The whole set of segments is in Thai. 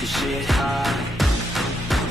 this shit hot.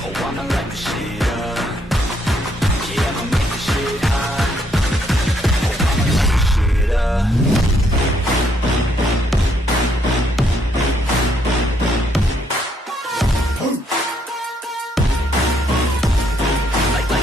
Oh, I'ma light this shit up. Yeah, I'ma make this shit hot. Oh, I'ma light this shit up.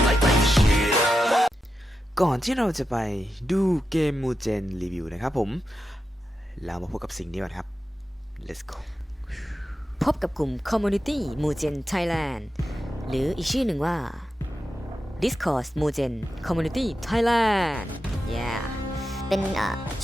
Light, the shit up. ก่อนที่เราจะไปดูเกมมูเจนรีวิวนะครับผม เรามาพบกับสิ่งนี้ก่อนครับ let's go พบกับกลุ่ม Community m u g e n Thailand หรืออีกชื่อหนึ่งว่า Discourse m u g e n Community Thailand yeah เป็น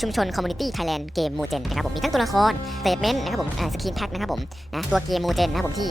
ชุมชนคอมมูนิตี้ไทยแลนด์เกมมูเจนนะครับผมมีทั้งตัวละครสเตทเมนต์นะครับผมสกรีนแพ็คนะครับผมนะตัวเกมมูเจนนะครับผมที่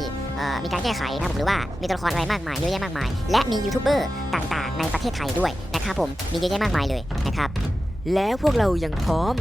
มีการแก้ไขนะครับผมหรือว่ามีตัวละครอะไรมากมายเยอะแยะมากมาย และมียูทูบเบอร์ต่างๆ ในประเทศไทยด้วยนะครับผมมีเยอะแยะมากมายเลยนะครับแล้วพวกเรายังพร้อม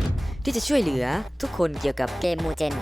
ที่จะช่วยเหลือทุกคนเกี่ยวกับเกมเกมมูเจน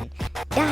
ได้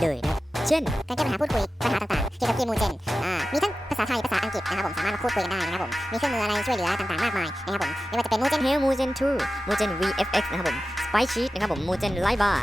เลยนะครับ เช่น การแก้ปัญหาพูดคุยปัญหาต่างๆ เกี่ยวกับเกมมูเจนอ่ามีทั้งภาษาไทยภาษาอังกฤษนะครับผมสามารถมาพูดคุยกันได้นะครับผมมีเครื่องมืออะไรช่วยเหลือต่างๆมากมายนะครับผมไม่ว่าจะเป็นมูเจน Hell m u g e n 2 m u g e n VFX นะครับผม Spy Sheet นะครับผม m u g e n Live Bar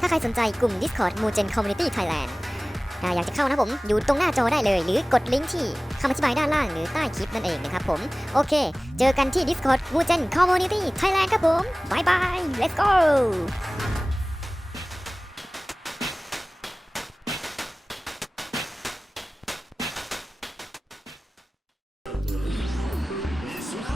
ถ้าใครสนใจกลุ่ม Discord m u g e n Community Thailand อ่าอยากจะเข้านะผมอยู่ตรงหน้าจอได้เลย หรือกดลิงก์ที่คำอธิบายด้านล่างหรือใต้คลิปนั่นเองนะครับผม โอเค เจอกันที่ Discord m u g e n Community Thailand ครับผมบายบาย let's go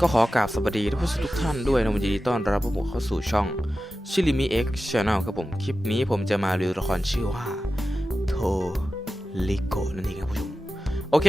ก็ขอกราบสวัสดีท่านผู้ชมทุกท่านด้วยนะวันยินดีต้อนรับพวกผมเข้าสู่ช่องชิลิมิ X Channel ครับผมคลิปนี้ผมจะมารีวิวละครชื่อว่าโทริโกนั่นเองครับผู้ชมโอเค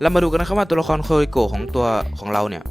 เรามาดูกันนะครับว่าตัวละครโทริโกของตัวของเราเนี่ย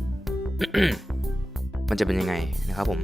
มันจะเป็นยังไงนะครับผม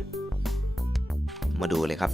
มาดูเลยครับ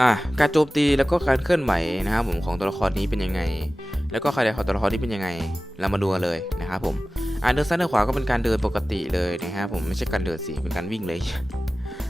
อะการโจมตีแล้วก็การเคลื่อนไหวนะครับผมของตัวละครนี้เป็นยังไง แล้วก็คาแรใดของตัวละครนี้เป็นยังไง เรามาดูกันเลยนะครับผมอ่าเดินซ้ายเดินขวาก็เป็นการเดินปกติเลยนะครับผมไม่ใช่การเดินสิเป็นการวิ่งเลย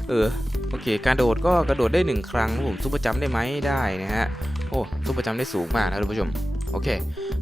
เออโอเค การโดดก็กระโดดได้หนึ่งครั้งผมซุปเปอร์จัมได้ไหมได้นะฮะ โอ้ซุปเปร์จัมป์ได้สูงมากนะครับท่านผู้ชมโอเค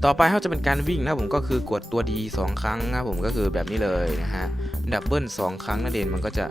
ต่อไปเขาจะเป็นการวิ่งนะผมก็คือกดตัวดีสองครั้งนะผมก็คือแบบนี้เลยนะฮะดับเบิลสองครั้งนั่นเองมันก็จะ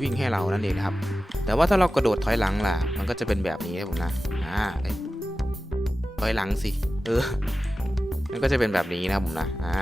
วิ่งให้เรานั่นเองครับ แต่ว่าถ้าเรากระโดดถอยหลังล่ะ มันก็จะเป็นแบบนี้ครับผมนะอ่าถอยหลังสิเออมันก็จะเป็นแบบนี้นะครับผมนะอ่า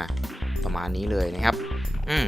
ประมาณนี้เลยนะครับ อืม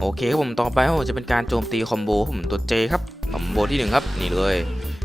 โอเคครับผมต่อไปครับผมจะเป็นการโจมตีคอมโบผมตัวเจครับคอมโบที่หนึ่งครับนี่เลย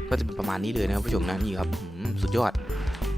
ก็จะเป็นประมาณนี้เลยนะครับผู้ชมนะนี่ครับสุดยอด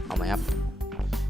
เอาไหมครับ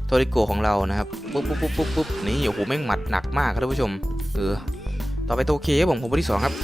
โทริโกของเรานะครับปุ๊บปุ๊บปุ๊บปุ๊บปุ๊บนี่โอ้โหแม่งหมัดหนักมากครับท่านผู้ชมเออต่อไปตัวเคครับผมคอมบที่สองครับ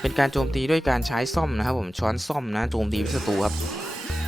เป็นการโจมตีด้วยการใช้ซ่อมนะครับผมช้อนซ่อมนะโจมตีศัตรูครับ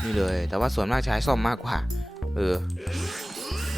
นี่เลย แต่ว่าส่วนมากใช้ซ่อมมากกว่า เออ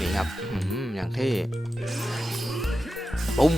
นี่ครับอื้อหืออย่างเท่ปุ้ม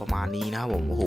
ประมาณนี้นะครับผมโอ้โห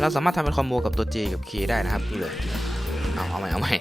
เราสามารถทำเป็นคอมโบกับตัว J กับ K ได้นะครับนี่เลยเอาเอาใหม่เอาใหม่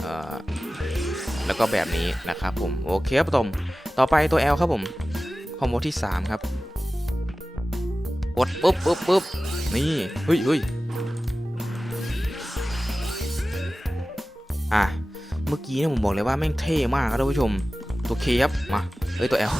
เอ่อแล้วก็แบบนี้นะครับผมโอเคครับผมต่อไปตัว L ครับผมคอมโบที่ 3 ครับกดปุ๊บปุ๊บปุ๊บนี่เฮ้ยเฮ้ยอะเมื่อกี้เนี่ยผมบอกเลยว่าแม่งเท่มากครับท่านผู้ชมตัวเคครับมาเอ้ยตัว L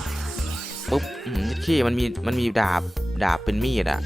ปุ๊บอืมยัดเคมันมีมันมีดาบ ดาบเป็นมีดอะ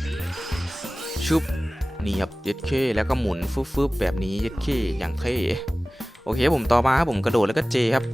ชุบนี่ครับยัดเคแล้วก็หมุนฟึบฟึบแบบนี้ยัดเคอย่างเท่โอเคผมต่อมาครับผมกระโดดแล้วก็เจครับ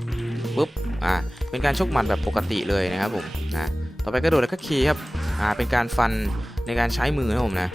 ปุ๊บอ่าเป็นการชกหมัดแบบปกติเลยนะครับผมนะต่อไปกระโดดแล้วก็เคครับอ่าเป็นการฟันในการใช้มือนะผมนะ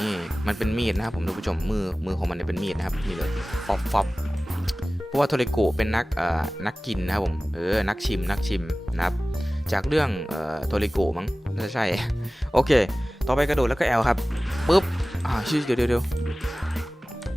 นี่มันเป็นมีดนะครับผมท่านผู้ชมมือมือของมันเนี่ยเป็นมีดนะครับนี่เลยฟอบฟอบเพราะว่าโทเรโกเป็นนักเอ่อนักกินนะครับผมเออนักชิมนักชิมนะครับจากเรื่องเอ่อโทเรโกมั้ง น่าจะใช่ โอเค ต่อไปกระโดดแล้วก็แอลครับปุ๊บอ่าชื่อเดี๋ยวเดี๋ยวเดียว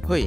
เฮ้ย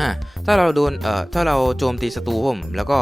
อ่าถ้าเราโดนเอ่อถ้าเราโจมตีศัตรูผมแล้วก็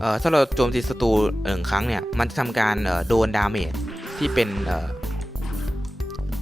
เอ่อถ้าเราโจมตีศัตรูหนึ่งครั้งเนี่ยมันจะทำการเอ่อโดนดาเมจที่เป็นเอ่อ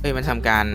เอ้ยมันทำการ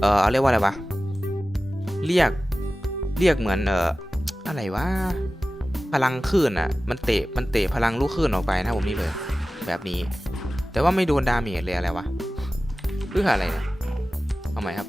เอ่อเรียกว่าอะไรวะเรียกเรียกเหมือนเอ่ออะไรวะพลังคลื่นอะ มันเตะมันเตะพลังลูกคลื่นออกไปนะผมนี่เลย แบบนี้ แต่ว่าไม่โดนดาเมจเลยอะไรวะเพื่ออะไรเนี่ยเอาใหม่ครับ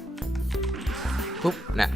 ปุ๊บน่ะ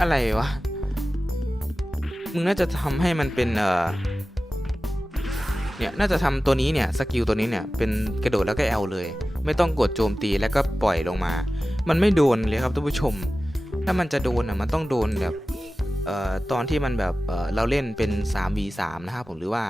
อะไรวะ มึงน่าจะทำให้มันเป็นเอ่อเนี่ยน่าจะทำตัวนี้เนี่ยสกิลตัวนี้เนี่ยเป็นกระโดดแล้วก็แอลเลย ไม่ต้องกดโจมตีแล้วก็ปล่อยลงมา มันไม่โดนเลยครับท่านผู้ชม ถ้ามันจะโดนอะมันต้องโดนแบบเอ่อตอนที่มันแบบเออเราเล่นเป็น 3v3 นะครับผมหรือว่า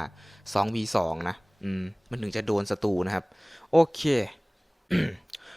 2v2 นะ อืมมันถึงจะโดนศัตรูนะครับ โอเค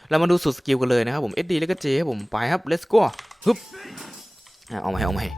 เรามาดูสูตรสกิลกันเลยนะครับผม SD แล้วก็ J ครับผมไปครับ let's go ฮึบเอามาให้เอามาให้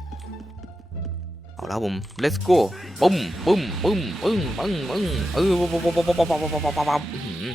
เอาแล้วผม let's go ปุ้มปุ้มปุ้มปึ้งปึ้งปึ้งเออปุ๊บปุ๊บปุ๊บปุ๊บปุ๊บปุ๊บปุ๊บปุ๊บปุ๊บอื้อหือ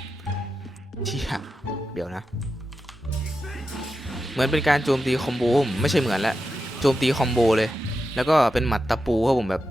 เชี่ยเดี๋ยวนะ เหมือนเป็นการโจมตีคอมโบผมไม่ใช่เหมือนล้วโจมตีคอมโบเลย แล้วก็เป็นหมัดตะปูครับผมแบบ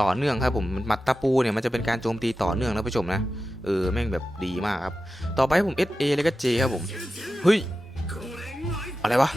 ต่อเนื่องครับผมหมัดตะปูเนี่ยมันจะเป็นการโจมตีต่อเนื่องนะผู้ชมนะเออแม่งแบบดีมากครับ ต่อไปผม SA แล้วก็ J ครับผมเฮ้ยอะไรวะ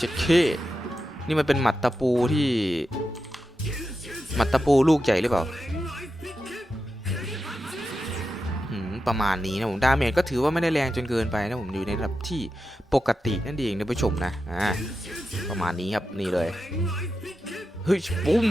7K นี่มันเป็นหมัดตะปูที่หมัดตะปูลูกใหญ่หรือเปล่าประมาณนี้นะผมดาเมจก็ถือว่าไม่ได้แรงจนเกินไปนะผมอยู่ในระดับที่ปกตินั่นเองนะผู้ชมนะอ่าประมาณนี้ครับนี่เลยเฮ้ยปุ้ม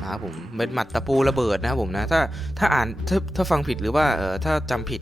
นะครับผมเป็นหมัดตะปูระเบิดนะครับผมนะถ้าถ้าอ่านถ้าถ้าฟังผิดหรือว่าเออถ้าจำผิด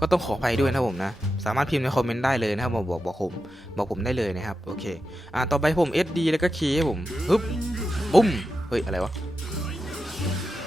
ก็ต้องขออภัยด้วยนะครับผมนะ สามารถพิมพ์ในคอมเมนต์ได้เลยนะครับบอกบอกบอกผมบอกผมได้เลยนะครับโอเคอ่าต่อไปผม SD แล้วก็ K ครับผมฮึบปุ้มเฮ้ยอะไรวะ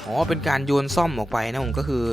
อ๋อเป็นการโยนซ่อมออกไปนะผมก็คือ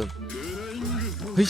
เฮ้ย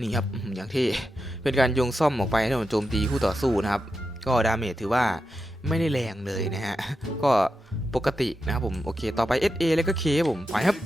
นี่ครับอื้อหืออย่างที่เป็นการโยงซ่อมออกไปนะผมโจมตีคู่ต่อสู้นะครับ ก็ดาเมจถือว่าไม่ได้แรงเลยนะฮะก็ ปกตินะครับผมโอเค ต่อไป SA แล้วก็ K คผมไปครับ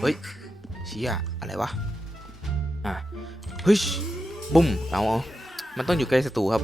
เฮ้ยเชี่ยอะไรวะอะเฮ้ยบุ้มเอาเอามันต้องอยู่ใกล้ศัตรูครับ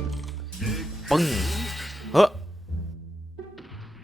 ปึ้งเฮ้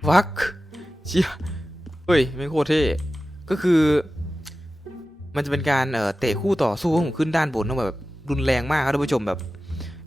วักเชี่ยเฮ้ยไม่โคตรเท่ก็คือ มันจะเป็นการเอ่อเตะคู่ต่อสู้ของผมขึ้นด้านบนต้องแบบรุนแรงมากครับท่านผู้ชมแบบ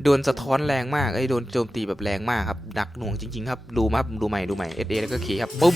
โดนสะท้อนแรงมากไอ้ยโดนโจมตีแบบแรงมากครับหนักหน่วงจริงๆครับดูมาครับดูใหม่ดูใหม่เอสเอแล้วก็ขี่ครับปุ้ม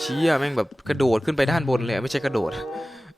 เชี่ยแม่งแบบกระโดดขึ้นไปด้านบนเลยไม่ใช่กระโดด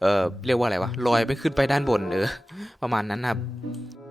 เออเรียกว่าอะไรวะลอยไปขึ้นไปด้านบนเออประมาณนั้นครับ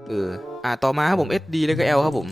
เอออ่าต่อมาครับผม SD แล้วก็ L ครับผม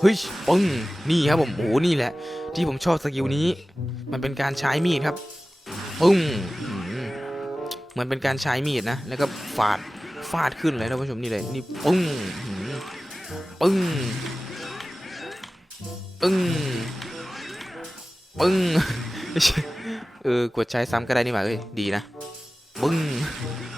เฮ้ยปึ้งนี่ครับผมโอ้โหนี่แหละ ที่ผมชอบสกิลนี้ มันเป็นการใช้มีดครับปึ้งเหมือนเป็นการใช้มีดนะแล้วก็ฟาดฟาดขึ้นเลยนะผู้ชมนี่เลยนี่ปึ้ง ปึ้ง ปึ้ง ปึ้ง เออกดใช้ซ้ำก็ได้นี่หว่าเอ้ย ดีนะ ปึ้ง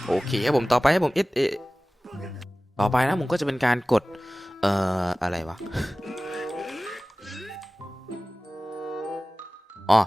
โอเคครับผม ต่อไปให้ผม S A ต่อไปนะผมก็จะเป็นการกด เอ่อ อะไรวะ อ๋อ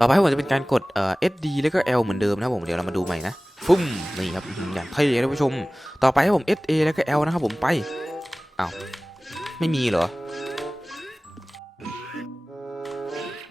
ต่อไปผมจะเป็นการกด เอ่อ SD แล้วก็ L เหมือนเดิมนะครับผม เดี๋ยวเรามาดูใหม่นะฟุ่มนี่ครับอื้อหืออย่างเท่านผู้ชม ต่อไปให้ผม SA แล้วก็ L นะครับผม ไป อ้าวไม่มีเหรอ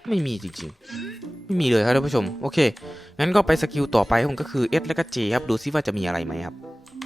ไม่มีจริงๆ ไม่มีเลยครับท่านผู้ชม โอเค งั้นก็ไปสกิลต่อไปผมก็คือ S แล้วก็ J ครับ ดูซิว่าจะมีอะไรไหมครับ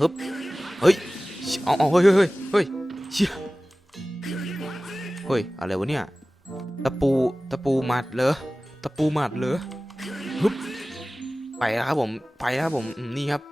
ฮึบเฮ้ยเอาเอาเฮ้ยเฮ้ยเฮ้ยเฮ้ยเชี่ยเฮ้ย อะไรวะเนี่ย ตะปู ตะปูหมัดเลยตะปูหมัดเลยฮึบไปแล้วครับผม ไปแล้วครับผม นี่ครับ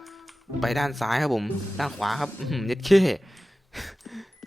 ไปด้านซ้ายครับผม ด้านขวาครับเย็ดเข้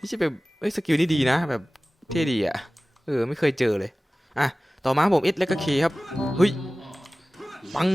นี่ใช่แบบเอ้ยสกิลนี่ดีนะ แบบเท่ดีอะ เออ ไม่เคยเจอเลย อะ ต่อมาผมเอสแล้วก็เคครับ เฮ้ย ปัง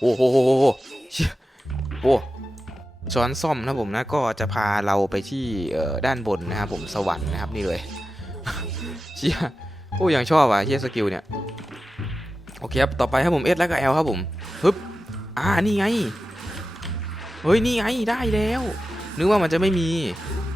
โอ้โหโหโหโหโอ้ช้อนซ่อมนะผมนะก็จะพาเราไปที่เอ่อด้านบนนะครับผมสวรรค์นะครับนี่เลยเชี่ยโอ้ยังชอบอะเชี่ยสกิลเนี่ยโอเคครับต่อไปครับผม S แล้วก็ L ครับผมฮึบอ่านี่ไงเฮ้ยนี่ไงได้แล้ว นึกว่ามันจะไม่มี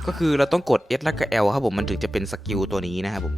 ก็คือเราต้องกด S แล้วก็ L ครับผมมันถึงจะเป็นสกิลตัวนี้นะครับผม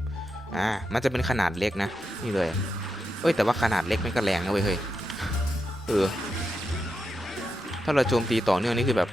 อ่ามันจะเป็นขนาดเล็กนะนี่เลยเอ้ยแต่ว่าขนาดเล็กไม่ก็แรงนะเว้ยเฮ้ยเออถ้าเราโจมตีต่อเนื่องนี่คือแบบ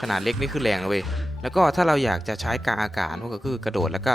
ขนาดเล็กนี่คือแรงนะเว้ยแล้วก็ถ้าเราอยากจะใช้กางอากาศก็คือกระโดดแล้วก็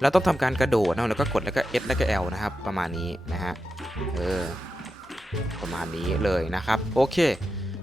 เราต้องทำการกระโดดนะแล้วก็กดแล้วก็ S แล้วก็ L นะครับ ประมาณนี้นะฮะเออประมาณนี้เลยนะครับ โอเค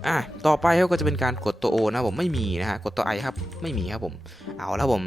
อะต่อไปก็จะเป็นการกดตัว O นะผมไม่มีนะฮะกดตัว I ครับไม่มีครับผมเอาแล้วผม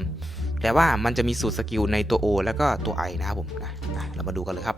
แต่ว่ามันจะมีสูตรสกิลในตัว O แล้วก็ตัว I นะครับผมนะเรามาดูกันเลยครับ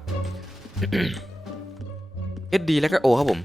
SD แล้วก็ O ครับผม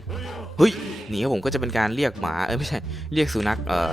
เฮ้ยนี่ครับผมก็จะเป็นการเรียกหมาเอ้ยไม่ใช่เรียกสุนัขเออ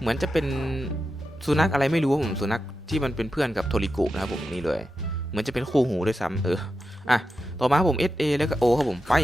เหมือนจะเป็นสุนัขอะไรไม่รู้ครับผมสุนัขที่มันเป็นเพื่อนกับโทริกุนะครับผมนี่เลยเหมือนจะเป็นคู่หูด้วยซ้ำเอออะต่อมาครับผม SA แล้วก็ O ครับผมไป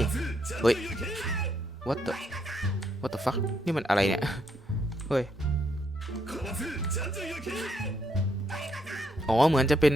เฮ้ย what the what the fuck นี่มันอะไรเนี่ย เฮ้ย อ๋อ เหมือนจะเป็น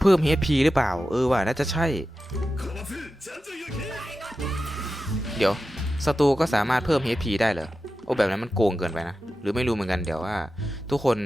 เพิ่ม HP หรือเปล่า เออว่าน่าจะใช่ เดี๋ยวศัตรูก็สามารถเพิ่ม HP ได้เหรอ โอ้แบบนั้นมันโกงเกินไปนะ หรือไม่รู้เหมือนกันเดี๋ยวว่า ทุกคน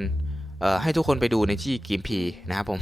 เอ่อ ให้ทุกคนไปดูในที่เกมพีนะครับผม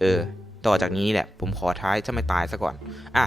เออ ต่อจากนี้แหละ ผมขอท้ายถ้าไม่ตายซะก่อน อะ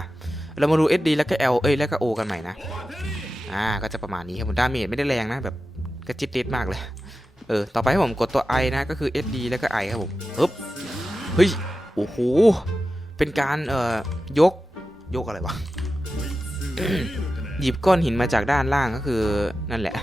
เรามาดู SD แล้วก็ L เอ้ย แล้วก็ O กันใหม่นะ อ่าก็จะประมาณนี้ครับผมดาเมจไม่ได้แรงนะแบบกระจิตเด็ดมากเลย เออ ต่อไปให้ผมกดตัว I นะก็คือ SD แล้วก็ I ครับผมปึ๊บเฮ้ย โอ้โห เป็นการเอ่อยกยกอะไรวะหยิบก้อนหินมาจากด้านล่างก็คือนั่นแหละ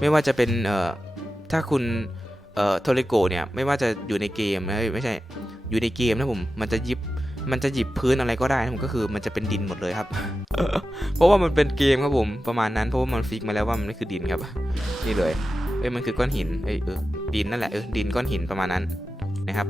ไม่ว่าจะเป็นเอ่อถ้าคุณเอ่อโทริโกเนี่ยไม่ว่าจะอยู่ในเกมนะไม่ใช่อยู่ในเกมนะผมมันจะยิบ มันจะหยิบพื้นอะไรก็ได้นะผมก็คือมันจะเป็นดินหมดเลยครับ เพราะว่ามันเป็นเกมครับผมประมาณนั้นเพราะว่ามันฟิกมาแล้วว่ามันไม่คือดินครับ นี่เลยเอ้ยมันคือก้อนหินเอ้ยเออดินนั่นแหละเออดินก้อนหินประมาณนั้นนะครับ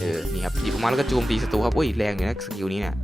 เออนี่ครับหยิบออกมาแล้วก็โจมตีศัตรูครับอุ้ยแรงอยู่นะสกิลนี้เนี่ย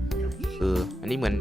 เอออันนี้เหมือน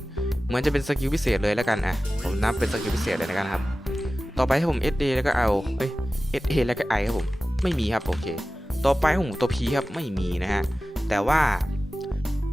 เหมือนจะเป็นสกิลพิเศษเลยแล้วกันอะผมนับเป็นสกิลพิเศษเลยแล้วกันครับ ต่อไปให้ผม SD แล้วก็เอาเอ้ย SA แล้วก็ I ครับผมไม่มีครับโอเค ต่อไปให้ผมตัว P ครับไม่มีนะฮะแต่ว่า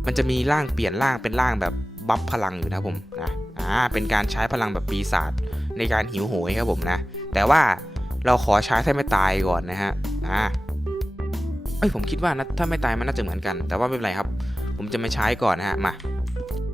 มันจะมีร่างเปลี่ยนร่างเป็นร่างแบบบัฟพลังอยู่นะผมนะอ่าเป็นการใช้พลังแบบปีศาจในการหิวโหยครับผมนะ แต่ว่าเราขอใช้ถ้าไม่ตายก่อนนะฮะอ่าเอ้ยผมคิดว่านะถ้าไม่ตายมันน่าจะเหมือนกัน แต่ว่าไม่เป็นไรครับ ผมจะไม่ใช้ก่อนนะฮะมา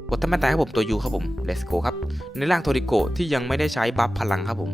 กดถ้าไม่ตายครับผมตัวยูครับผม let's go ครับ ในร่างโทริโกที่ยังไม่ได้ใช้บัฟพลังครับผม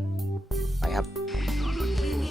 ไปครับ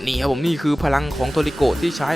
นี่ครับผมนี่คือพลังของโทริโกที่ใช้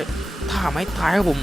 ท่าไม้ตายครับผม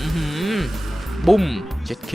บุ้มเจ็ดเค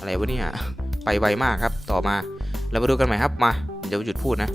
อะไรวะเนี่ย ไปไวมากครับ ต่อมา เรามาดูกันใหม่ครับ มา เดี๋ยวหยุดพูดนะ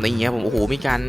ในี่ครับผม โอ้โห มีการ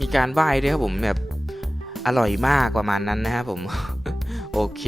มีการไหว้ด้วยครับผม แบบ อร่อยมากประมาณนั้นนะครับผม โอเค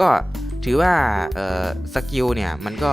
ก็ถือว่าสกิลเนี่ย มันก็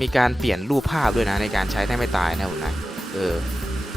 มีการเปลี่ยนรูปภาพด้วยนะ ในการใช้ได้ไม่ตายนะผมนะ เออ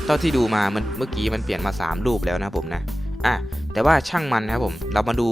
เท่าที่ดูมามันเมื่อกี้มันเปลี่ยนมา 3 รูปแล้วนะผมนะ อะแต่ว่าช่างมันนะครับผม เรามาดู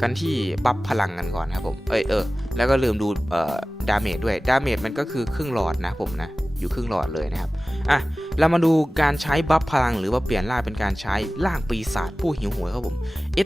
กันที่บัฟพลังกันก่อนครับผม เอยเออ แล้วก็ลืมดูเอ่อดาเมจด้วย ดาเมจมันก็คือครึ่งหลอดนะผมนะ อยู่ครึ่งหลอดเลยนะครับ อะ เรามาดูการใช้บัฟพลังหรือว่าเปลี่ยนร่างเป็นการใช้ร่างปีศาจผู้หิวโหยครับผม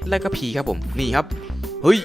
S และก็ P ครับผม นี่ครับ เฮ้ย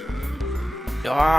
อ้า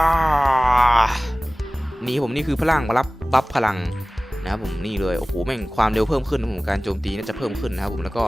นี่ผมนี่คือพลังมารับบัฟพลัง นะครับผมนี่เลยโอ้โหแม่งความเร็วเพิ่มขึ้นนะผมการโจมตีน่าจะเพิ่มขึ้นนะครับผมแล้วก็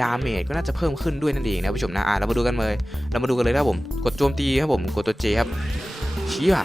ดาเมจก็น่าจะเพิ่มขึ้นด้วยนั่นเองนะผู้ชมนะอะเรามาดูกันเลยเรามาดูกันเลยนะครับผมกดโจมตีครับผมกดตัว J ครับเชี่ย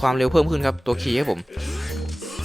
ความเร็วเพิ่มขึ้นครับตัวคีครับผม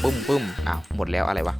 ปึ้มปึ้มอ้าวหมดแล้วอะไรวะ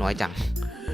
น้อยจัง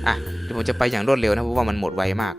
อะเดี๋ยวผมจะไปอย่างรวดเร็วนะเพราะว่ามันหมดไวมาก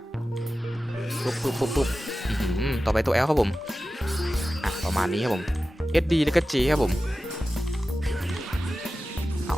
ปุ๊บปุ๊บปุ๊บปุ๊บต่อไปตัว L ครับผมอะประมาณนี้ครับผม SD แล้วก็ J ครับผม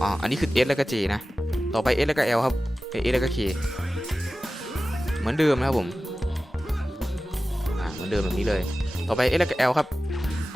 อาเออันนี้คือ S แล้วก็ J นะ ต่อไป S แล้วก็ L ครับ S แล้วก็ K เหมือนเดิมนะครับผม อะเหมือนเดิมแบบนี้เลย ต่อไป S แล้วก็ L ครับ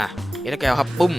อะ S แล้วก็ L ครับ ปุ้ม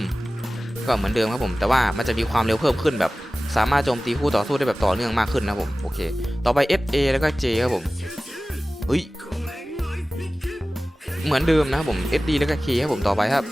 ก็เหมือนเดิมครับผม แต่ว่ามันจะมีความเร็วเพิ่มขึ้นแบบ สามารถโจมตีคู่ต่อสู้ได้แบบต่อเนื่องมากขึ้นนะครับผม โอเค ต่อไป S A แล้วก็ J ครับผมเฮ้ย เหมือนเดิมนะครับผม S D แล้วก็ K ครับผม ต่อไปครับ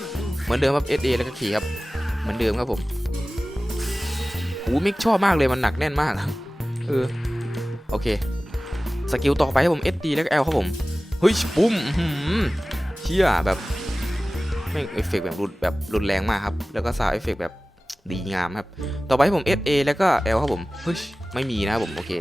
เหมือนเดิมครับ S A แล้วก็ K ครับ เหมือนเดิมครับผม โอ้มิกชอบมากเลยมันหนักแน่นมากเออโอเค สกิลต่อไปครับผม S D แล้วก็ L ครับผม เฮ้ยปุ้มเชี่ยแบบแม่เอฟเฟกแบบรุนแบบรุนแรงมากครับ แล้วก็ซาวเอฟเฟกแบบดีงามครับ ต่อไปให้ผม S A แล้วก็ L ครับผมเฮ้ยไม่มีนะครับผม โอเค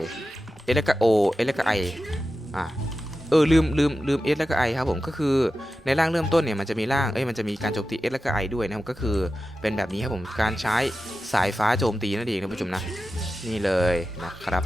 S แล้วก็ O S แล้วก็ I อะ เออลืมลืมลืม S แล้วก็ I ครับผมก็คือในร่างเริ่มต้นเนี่ยมันจะมีร่างเอ้ยมันจะมีการโจมตี S แล้วก็ I ด้วยนะครับก็คือเป็นแบบนี้ครับผมการใช้สายฟ้าโจมตีนั่นเองนะผู้ชมนะนี่เลยนะครับ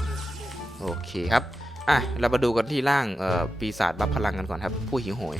โอเคครับอะเรามาดูกันที่ร่างเอ่อปีศาจบัฟพลังกันก่อนครับ ผู้หิวโหย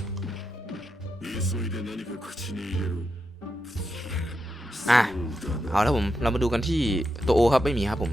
อะเอาแล้วผมเรามาดูกันที่ตัวโอครับไม่มีครับผม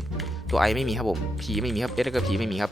ตัวไอไม่มีครับผมผีไม่มีครับเอสแล้วก็ผีไม่มีครับ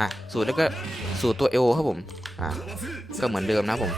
อะสูตรแล้วก็สูตรตัว L ครับผมอะก็เหมือนเดิมนะผม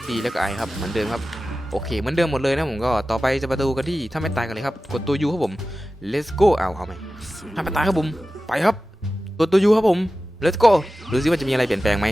S D แล้วก็ I ครับเหมือนเดิมครับโอเคเหมือนเดิมหมดเลยนะผมก็ต่อไปจะมาดูกันที่ถ้าไม่ตายกันเลยครับกดตัว U ครับผม let's go เอาเอาไหมถ้าไม่ตายครับผมไปครับกดตัว U ครับผม let's go ดูซิว่าจะมีอะไรเปลี่ยนแปลงไหม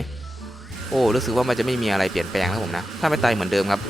โอ้รู้สึกว่ามันจะไม่มีอะไรเปลี่ยนแปลงนะผมนะถ้าไม่ตายเหมือนเดิมครับ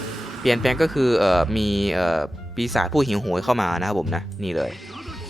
เปลี่ยนแปลงก็คือเอ่อมีเอ่อปีศาจผู้หิวโหยเข้ามานะครับผมนะนี่เลย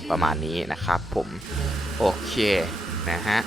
ประมาณนี้นะครับผมโอเคนะฮะ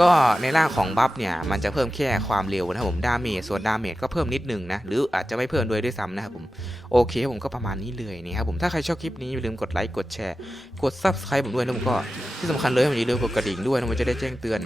ก็ในร่างของบัฟเนี่ยมันจะเพิ่มแค่ความเร็วนะครับผมดาเมจส่วนดาเมจก็เพิ่มนิดหนึ่งนะหรืออาจจะไม่เพิ่มด้วยด้วยซ้ำนะครับผมโอเคผมก็ประมาณนี้เลยนี่ครับผมถ้าใครชอบคลิปนี้อย่าลืมกดไลค์กดแชร์กด subscribe ผมด้วยนะผมก็ที่สำคัญเลยผมอย่าลืมกดกระดิ่งด้วยนะมันจะได้แจ้งเตือน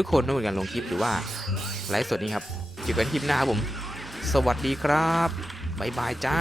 ทุกๆคนนะเหมือนกันลงคลิปหรือว่าไลฟ์สดนี้ครับเจอกันคลิปหน้าครับผม สวัสดีครับบายบายจ้า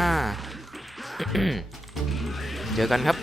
เจอกันครับ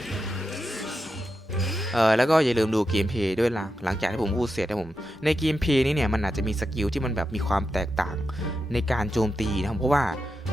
เออแล้วก็อย่าลืมดูเกมเพย์ด้วยล่ะหลังจากที่ผมพูดเสร็จนะผมในเกมเพย์นี้เนี่ยมันอาจจะมีสกิลที่มันแบบมีความแตกต่างในการโจมตีนะครับเพราะว่า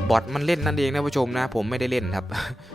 บอทมันเล่นนั่นเองนะผู้ชมนะผมไม่ได้เล่นครับ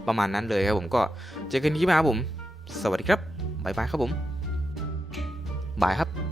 ประมาณนั้นเลยครับผมก็เจอกันที่มาครับผม สวัสดีครับบายบายครับผมบายครับ